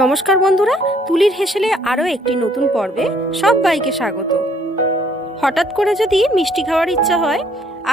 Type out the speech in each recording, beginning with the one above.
নমস্কার বন্ধুরা, তুলির হেসেলে আরও একটি নতুন পর্বে সবাইকে স্বাগত। হঠাৎ করে যদি মিষ্টি খাওয়ার ইচ্ছা হয়,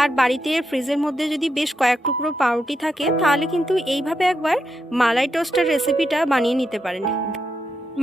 আর বাড়িতে ফ্রিজের মধ্যে যদি বেশ কয়েক টুকরো পাউরুটি থাকে, তাহলে কিন্তু এইভাবে একবার মালাই টোস্টের রেসিপিটা বানিয়ে নিতে পারেন।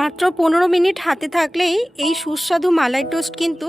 মাত্র পনেরো মিনিট হাতে থাকলেই এই সুস্বাদু মালাই টোস্ট কিন্তু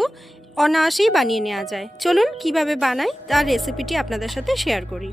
অনায়াসেই বানিয়ে নেওয়া যায়। চলুন কীভাবে বানাই, তার রেসিপিটি আপনাদের সাথে শেয়ার করি।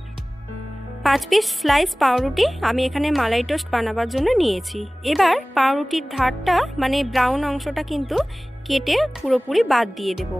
পাঁচ পিস স্লাইস পাউরুটি আমি এখানে মালাই টোস্ট বানাবার জন্য নিয়েছি। এবার পাউরুটির ধারটা মানে ব্রাউন অংশটা কিন্তু কেটে পুরোপুরি বাদ দিয়ে দেব।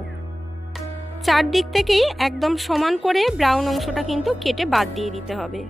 চারদিক থেকেই একদম সমান করে ব্রাউন অংশটা কিন্তু কেটে বাদ দিয়ে দিতে হবে।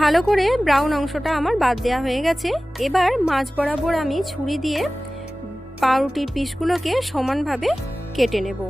ভালো করে ব্রাউন অংশটা আমার বাদ দেওয়া হয়ে গেছে। এবার মাছ বরাবর আমি ছুরি দিয়ে পাউরুটির পিসগুলোকে সমানভাবে কেটে নেব।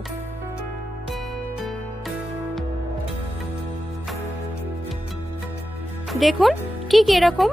দেখুন, ঠিক এরকম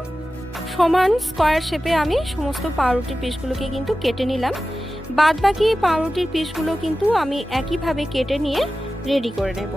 সমান স্কোয়ার শেপে আমি সমস্ত পাউরুটির পিসগুলোকে কিন্তু কেটে নিলাম। বাদ বাকি পাউরুটির পিসগুলো কিন্তু আমি একইভাবে কেটে নিয়ে রেডি করে নেব।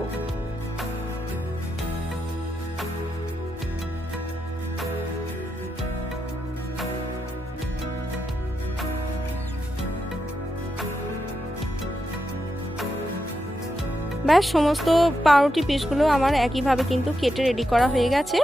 ব্যাস, সমস্ত পাউরুটি পিসগুলো আমার একইভাবে কিন্তু কেটে রেডি করা হয়ে গেছে।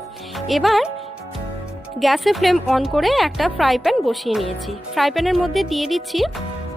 এবার গ্যাসে ফ্লেম অন করে একটা ফ্রাই প্যান বসিয়ে নিয়েছি। ফ্রাই প্যানের মধ্যে দিয়ে দিচ্ছি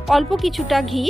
অল্প কিছুটা ঘি।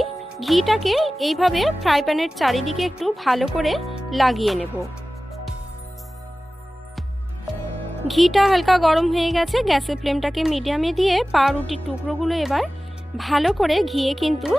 ঘিটাকে এইভাবে ফ্রাই প্যানের চারিদিকে একটু ভালো করে লাগিয়ে নেব। ঘিটা হালকা গরম হয়ে গেছে। গ্যাসের ফ্লেমটাকে মিডিয়ামে দিয়ে পাউরুটির টুকরোগুলো এবার ভালো করে ঘিয়ে কিন্তু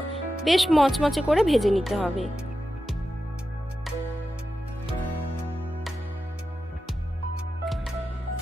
বেশ মচমচে করে ভেজে নিতে হবে।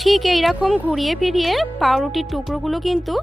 ঠিক এই রকম ঘুরিয়ে ফিরিয়ে পাউরুটির টুকরোগুলো কিন্তু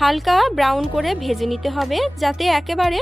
হালকা ব্রাউন করে ভেজে নিতে হবে, যাতে একেবারে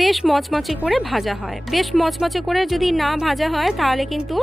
বেশ মচমচে করে ভাজা হয়। বেশ মচমচে করে যদি না ভাজা হয়, তাহলে কিন্তু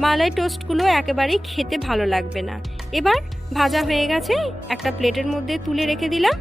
মালাই টোস্টগুলো একেবারেই খেতে ভালো লাগবে না। এবার ভাজা হয়ে গেছে, একটা প্লেটের মধ্যে তুলে রেখে দিলাম।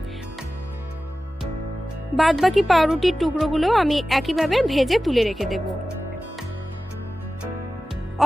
বাদবাকি পাউরুটির টুকরোগুলো আমি একইভাবে ভেজে তুলে রেখে দেবো।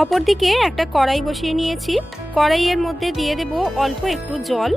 অপরদিকে একটা কড়াই বসিয়ে নিয়েছি। কড়াইয়ের মধ্যে দিয়ে দেব অল্প একটু জল।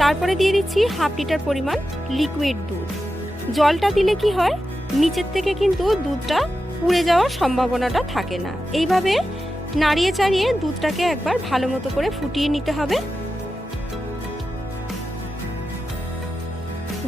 তারপরে দিয়ে দিচ্ছি হাফ লিটার পরিমাণ লিকুইড দুধ। জলটা দিলে কি হয়? নিচের থেকে কিন্তু দুধটা পুড়ে যাওয়ার সম্ভাবনাটা থাকে না। এইভাবে নাড়িয়ে চাড়িয়ে দুধটাকে একবার ভালো মতো করে ফুটিয়ে নিতে হবে।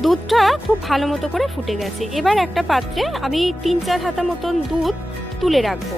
দুধটা খুব ভালো মতো করে ফুটে গেছে। এবার একটা পাত্রে আমি তিন চার হাতা মতন দুধ তুলে রাখব।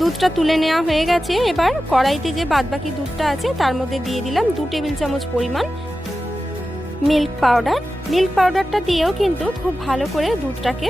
দুধটা তুলে নেওয়া হয়ে গেছে। এবার কড়াইতে যে বাদবাকি দুধটা আছে, তার মধ্যে দিয়ে দিলাম দু টেবিল চামচ পরিমাণ মিল্ক পাউডার। মিল্ক পাউডারটা দিয়েও কিন্তু খুব ভালো করে দুধটাকে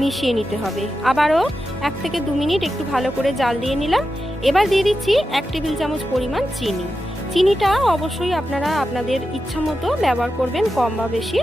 মিশিয়ে নিতে হবে। আবারও এক থেকে দু মিনিট একটু ভালো করে জাল দিয়ে নিলাম। এবার দিয়ে দিচ্ছি এক টেবিল চামচ পরিমাণ চিনি। চিনিটা অবশ্যই আপনারা আপনাদের ইচ্ছা মতো ব্যবহার করবেন কম বা বেশি।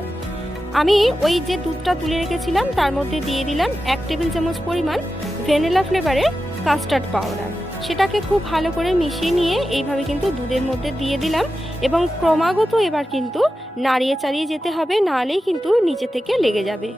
আমি ওই যে দুধটা তুলে রেখেছিলাম, তার মধ্যে দিয়ে দিলাম এক টেবিল চামচ পরিমাণ ভ্যানিলা ফ্লেভারের কাস্টার্ড পাউডার। সেটাকে খুব ভালো করে মিশিয়ে নিয়ে এইভাবে কিন্তু দুধের মধ্যে দিয়ে দিলাম এবং ক্রমাগত এবার কিন্তু নাড়িয়ে চাড়িয়ে যেতে হবে, নাহলেই কিন্তু নিচে থেকে লেগে যাবে।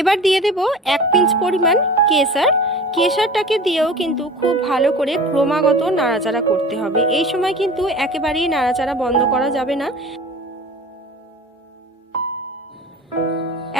এবার দিয়ে দেব এক পিঞ্চ পরিমাণ কেসার কেশারটাকে দিয়েও কিন্তু খুব ভালো করে ক্রমাগত নাড়াচাড়া করতে হবে। এই সময় কিন্তু একেবারেই নাড়াচাড়া বন্ধ করা যাবে না।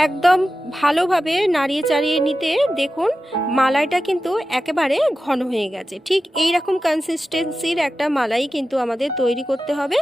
একদম ভালোভাবে নাড়িয়ে চাড়িয়ে নিতে দেখুন, মালাইটা কিন্তু একেবারে ঘন হয়ে গেছে। ঠিক এই রকম কনসিস্টেন্সির একটা মালাই কিন্তু আমাদের তৈরি করতে হবে,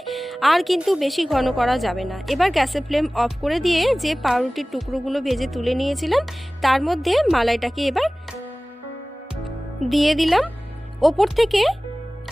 আর কিন্তু বেশি ঘন করা যাবে না। এবার গ্যাসের ফ্লেম অফ করে দিয়ে যে পাউরুটির টুকরোগুলো ভেজে তুলে নিয়েছিলাম, তার মধ্যে মালাইটাকে এবার দিয়ে দিলাম। ওপর থেকে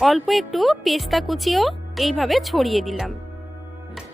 অল্প একটু পেস্তা কুচিও এইভাবে ছড়িয়ে দিলাম।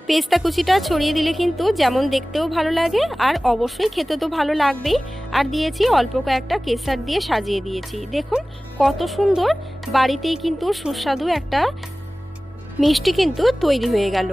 পেস্তা কুচিটা ছড়িয়ে দিলে কিন্তু যেমন দেখতেও ভালো লাগে, আর অবশ্যই খেতে তো ভালো লাগবেই। আর দিয়েছি অল্প কয়েকটা কেসার দিয়ে সাজিয়ে দিয়েছি। দেখুন কত সুন্দর, বাড়িতেই কিন্তু সুস্বাদু একটা মিষ্টি কিন্তু তৈরি হয়ে গেল।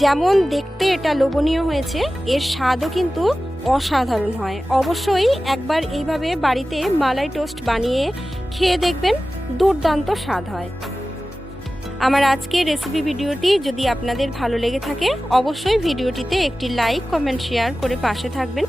যেমন দেখতে এটা লোভনীয় হয়েছে, এর স্বাদও কিন্তু অসাধারণ হয়। অবশ্যই একবার এইভাবে বাড়িতে মালাই টোস্ট বানিয়ে খেয়ে দেখবেন, দুর্দান্ত স্বাদ হয়। আমার আজকের রেসিপি ভিডিওটি যদি আপনাদের ভালো লেগে থাকে, অবশ্যই ভিডিওটিতে একটি লাইক কমেন্ট শেয়ার করে পাশে থাকবেন।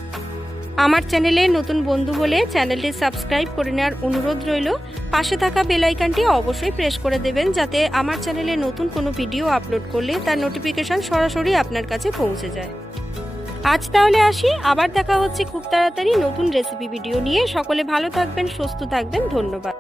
আমার চ্যানেলে নতুন বন্ধু হলে চ্যানেলটি সাবস্ক্রাইব করে নেওয়ার অনুরোধ রইল। পাশে থাকা বেল আইকনটি অবশ্যই প্রেস করে দেবেন যাতে আমার চ্যানেলে নতুন কোনো ভিডিও আপলোড করলে তার নোটিফিকেশন সরাসরি আপনার কাছে পৌঁছে যায়। আজ তাহলে আসি, আবার দেখা হচ্ছে খুব তাড়াতাড়ি নতুন রেসিপি ভিডিও নিয়ে। সকলে ভালো থাকবেন, সুস্থ থাকবেন, ধন্যবাদ।